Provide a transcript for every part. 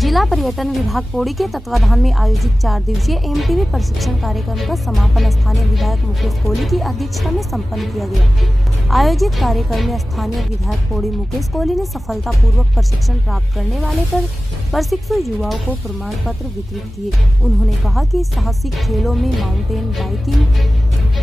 जिला पर्यटन विभाग पौड़ी के तत्वाधान में आयोजित चार दिवसीय एमटीवी प्रशिक्षण कार्यक्रम का समापन स्थानीय विधायक मुकेश कोहली की अध्यक्षता में संपन्न किया गया। आयोजित कार्यक्रम में स्थानीय विधायक पौड़ी मुकेश कोहली ने सफलता पूर्वक प्रशिक्षण प्राप्त करने वाले पर प्रशिक्षु युवाओं को प्रमाण पत्र वितरित किए। उन्होंने कहा कि साहसिक खेलों में माउंटेन बाइकिंग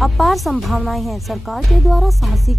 अपार संभावनाएँ हैं। सरकार के द्वारा साहसिक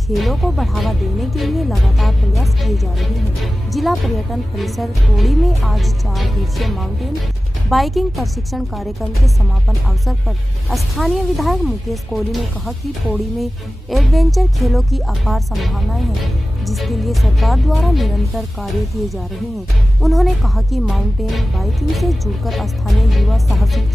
खेलों को बढ़ावा देने के लिए लगातार प्रयास किए जा रहे हैं। जिला पर्यटन परिसर पौड़ी में आज चार दिवसीय माउंटेन बाइकिंग प्रशिक्षण कार्यक्रम के समापन अवसर पर स्थानीय विधायक मुकेश कोहली ने कहा कि पौड़ी में एडवेंचर खेलों की अपार संभावनाएँ हैं, जिसके लिए सरकार द्वारा निरंतर कार्य किए जा रहे हैं। उन्होंने कहा कि माउंटेन बाइकिंग से जुड़कर स्थानीय युवा साहसिक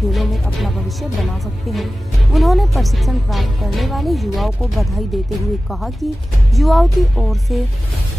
खेलों में अपना भविष्य बना सकते हैं। उन्होंने प्रशिक्षण प्राप्त करने वाले युवाओं को बधाई देते हुए कहा कि युवाओं की ओर से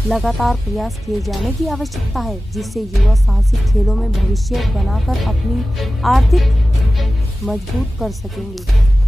लगातार प्रयास किए जाने की आवश्यकता है, जिससे युवा साहसिक खेलों में भविष्य बनाकर अपनी आर्थिक मज़बूत कर सकेंगे।